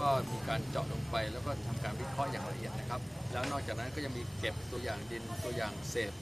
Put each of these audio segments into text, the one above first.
ก็มีการเจาะลงไปแล้วก็ทำการวิเคราะห์อย่างละเอียดนะครับ แล้วนอกจากนั้นก็ยังมีเก็บตัวอย่างดินตัวอย่างเศษ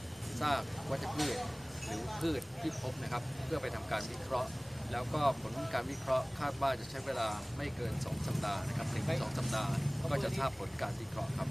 ซากวัชพืชหรือพืชที่พบนะครับ เพื่อไปทำการวิเคราะห์ แล้วก็ผลการวิเคราะห์คาดว่าจะใช้เวลาไม่เกิน 2 สัปดาห์นะครับหนึ่งถึงสองสัปดาห์ก็จะทราบผลการวิเคราะห์ครับ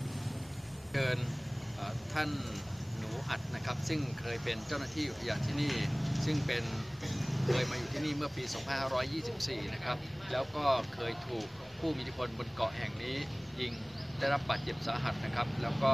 เชิญท่านหนูอัดนะครับ ซึ่งเคยเป็นเจ้าหน้าที่อุทยานที่นี่ ซึ่งเป็น เคยมาอยู่ที่นี่เมื่อปี 2524 นะครับ แล้วก็เคยถูกผู้มีอิทธิพลบนเกาะแห่งนี้ยิงได้รับบาดเจ็บสาหัสนะครับ แล้วก็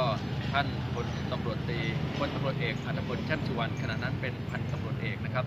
ท่านพลตำรวจตรีพลตำรวจเอกอัตพลแช่มสุวรรณขณะนั้นเป็นพันตำรวจเอกนะครับ